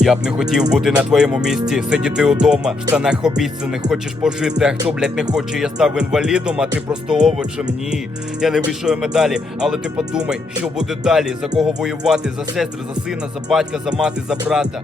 Я б не хотів бути на твоєму місці, сидіти удома, в штанах обіцяних, хочеш пожити, а хто, блядь, не хоче, я став інвалідом, а ти просто овочем. Ні. Я не вийшов медалі, але ти подумай, що буде далі, за кого воювати, за сестри, за сина, за батька, за мати, за брата.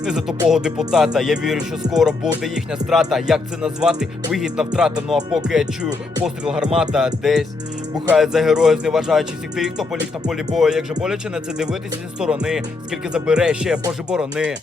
Не за тупого депутата, я вірю, що скоро буде їхня страта. Як це назвати? Вигідна втрата. Ну а поки я чую постріл гармата десь бухають за героїв, зневажаючи всіх тих, хто поліг на полі бою. Як же боляче на це дивитися зі сторони, скільки забере ще боже борони.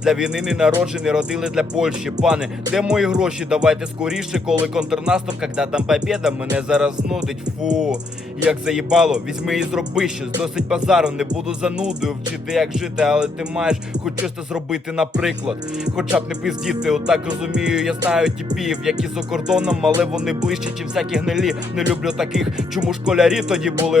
Для війни не народжені, родили для Польщі, пане. Де мої гроші? Давайте скоріше, коли контрнаступ, когда там побєда, мене зараз нудить. Фу, як заїбало, візьми і зроби щось. Досить базару, не буду занудою вчити, як жити, але ти маєш хоч щось зробити, наприклад. Хоча б не пиздіти, отак розумію, я знаю тіпів, які за кордоном, але вони ближче, чим всякі гнилі. Не люблю таких, чому школярі тоді були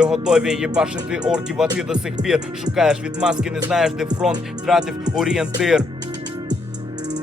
готові їбашити орків, а ти до сих пір шукаєш відмазки, не знаєш, де фронт втратив орієнтир.